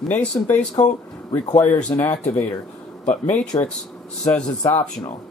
Nason base coat requires an activator, but Matrix says it's optional.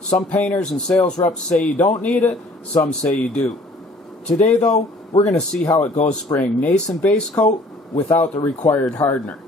Some painters and sales reps say you don't need it, some say you do. Today though, we're going to see how it goes spraying Nason base coat without the required hardener.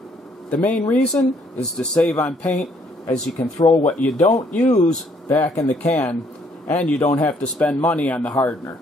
The main reason is to save on paint as you can throw what you don't use back in the can and you don't have to spend money on the hardener.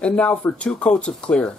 And now for two coats of clear.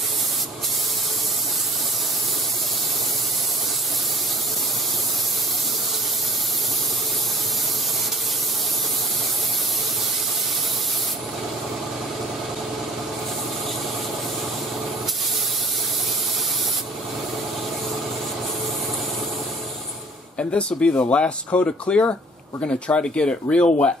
And this will be the last coat of clear. We're going to try to get it real wet.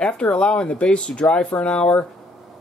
After allowing the base to dry for an hour,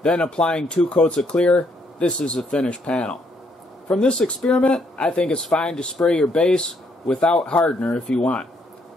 then applying two coats of clear, this is the finished panel. From this experiment, I think it's fine to spray your base without hardener if you want.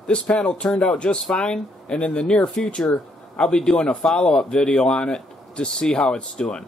This panel turned out just fine, and in the near future, I'll be doing a follow-up video on it to see how it's doing.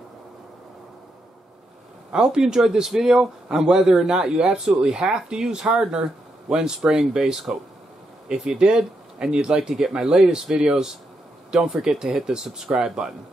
I hope you enjoyed this video on whether or not you absolutely have to use hardener when spraying base coat. If you did, and you'd like to get my latest videos, don't forget to hit the subscribe button.